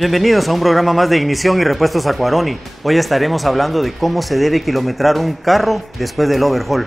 Bienvenidos a un programa más de ignición y repuestos Aquaroni. Hoy estaremos hablando de cómo se debe kilometrar un carro después del overhaul.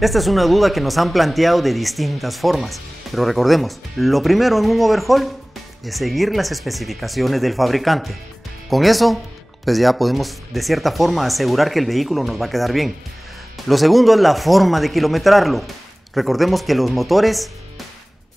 Esta es una duda que nos han planteado de distintas formas, pero recordemos, lo primero en un overhaul es seguir las especificaciones del fabricante. Con eso pues ya podemos de cierta forma asegurar que el vehículo nos va a quedar bien. Lo segundo es la forma de kilometrarlo. Recordemos que los motores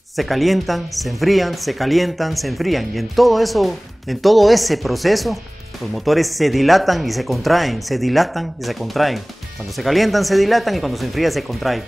se calientan, se enfrían, se calientan, se enfrían y en todo eso, en todo ese proceso, los motores se dilatan y se contraen, se dilatan y se contraen. Cuando se calientan se dilatan y cuando se enfrían se contraen.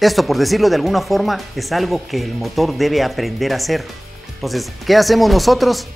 Esto, por decirlo de alguna forma, es algo que el motor debe aprender a hacer. Entonces, ¿qué hacemos nosotros?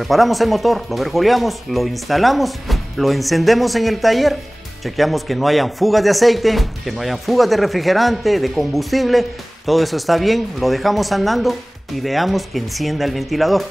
Reparamos el motor, lo verjoleamos, lo instalamos, lo encendemos en el taller, chequeamos que no hayan fugas de aceite, que no hayan fugas de refrigerante, de combustible, todo eso está bien, lo dejamos andando y veamos que encienda el ventilador.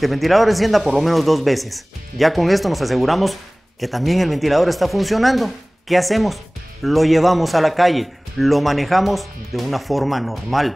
Que el ventilador encienda por lo menos dos veces. Ya con esto nos aseguramos que también el ventilador está funcionando. ¿Qué hacemos? Lo llevamos a la calle, lo manejamos de una forma normal,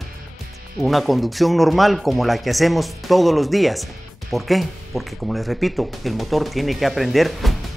una conducción normal como la que hacemos todos los días. ¿Por qué? Porque como les repito, el motor tiene que aprender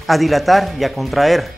a dilatar y a contraer.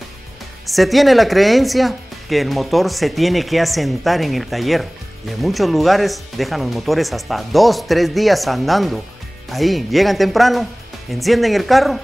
Se tiene la creencia que el motor se tiene que asentar en el taller y en muchos lugares dejan los motores hasta dos, tres días andando. Ahí llegan temprano, encienden el carro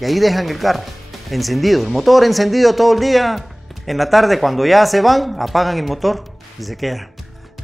y ahí dejan el carro encendido. El motor encendido todo el día. En la tarde cuando ya se van, apagan el motor y se queda.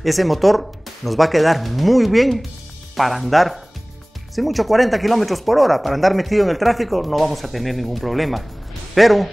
Ese motor nos va a quedar muy bien para andar sin mucho 40 kilómetros por hora para andar metido en el tráfico no vamos a tener ningún problema. Pero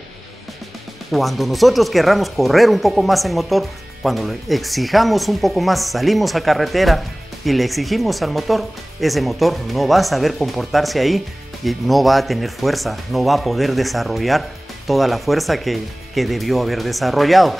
cuando nosotros querramos correr un poco más el motor, cuando le exijamos un poco más, salimos a carretera y le exigimos al motor, ese motor no va a saber comportarse ahí y no va a tener fuerza, no va a poder desarrollar toda la fuerza que, que debió haber desarrollado.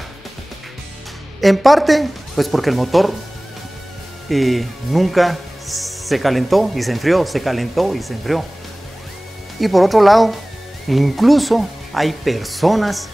En parte, pues porque el motor eh, nunca se calentó y se enfrió, se calentó y se enfrió. Y por otro lado, incluso hay personas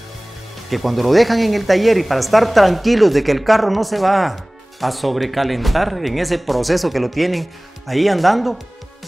que cuando lo dejan en el taller y para estar tranquilos de que el carro no se va a sobrecalentar en ese proceso que lo tienen ahí andando,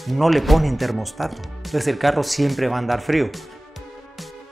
no le ponen termostato. Entonces el carro siempre va a andar frío.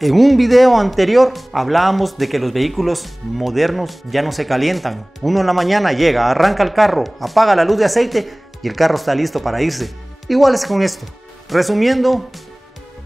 En un video anterior hablábamos de que los vehículos modernos ya no se calientan. Uno en la mañana llega, arranca el carro, apaga la luz de aceite y el carro está listo para irse. Igual es con esto. Resumiendo,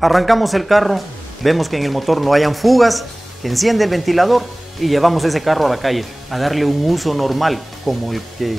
arrancamos el carro, vemos que en el motor no hayan fugas, que enciende el ventilador y llevamos ese carro a la calle a darle un uso normal como el que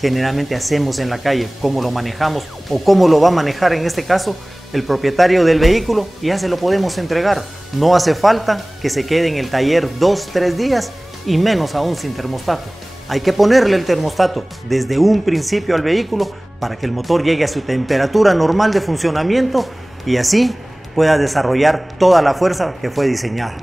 generalmente hacemos en la calle, cómo lo manejamos o cómo lo va a manejar en este caso el propietario del vehículo y ya se lo podemos entregar. No hace falta que se quede en el taller dos, tres días y menos aún sin termostato. Hay que ponerle el termostato desde un principio al vehículo para que el motor llegue a su temperatura normal de funcionamiento y así pueda desarrollar toda la fuerza que fue diseñada.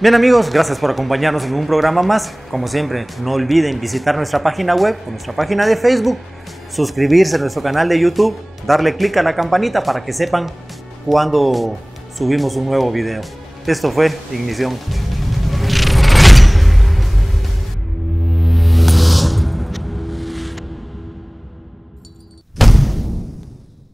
Bien amigos, gracias por acompañarnos en un programa más. Como siempre, no olviden visitar nuestra página web o nuestra página de Facebook, suscribirse a nuestro canal de YouTube, darle clic a la campanita para que sepan cuando subimos un nuevo video. Esto fue Ignición.